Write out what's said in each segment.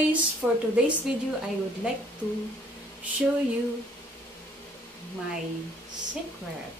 guys, for today's video, I would like to show you my secret.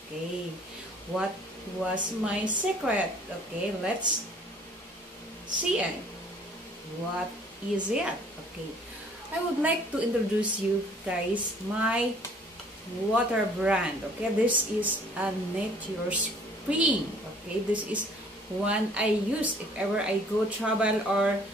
Okay, what was my secret? Okay, let's see it. What is it? Okay, I would like to introduce you guys my water brand. Okay, this is a Nature Spring. Okay, this is one I use if ever I go travel or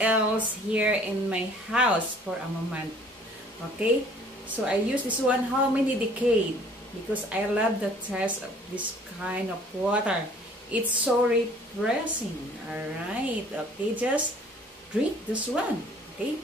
else here in my house for a moment. Okay, so I use this one how many decade because I love the taste of this kind of water. It's so refreshing. Alright, okay, just drink this one. Okay.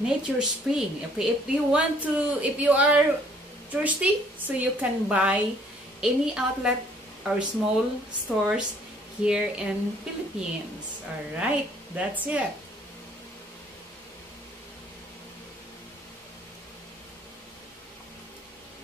Nature Spring. Okay, if you want to, if you are thirsty, so you can buy any outlet or small stores here in Philippines. Alright, that's it.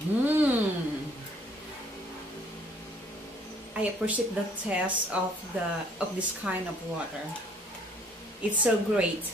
Mmm. I appreciate the taste of the of this kind of water. It's so great.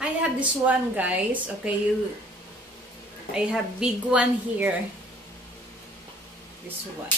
I have this one guys. Okay, you I have big one here. This one.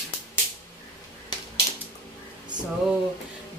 So,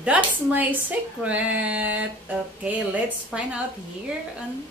that's my secret. Okay, let's find out here on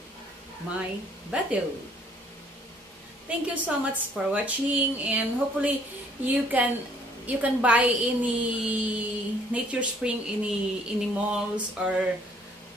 my video. Thank you so much for watching and hopefully you can you can buy any nature spring any any malls or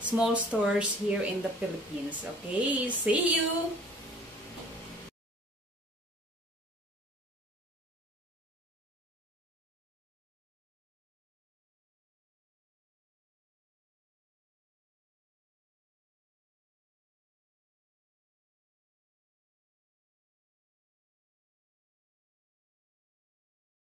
small stores here in the Philippines. Okay, see you.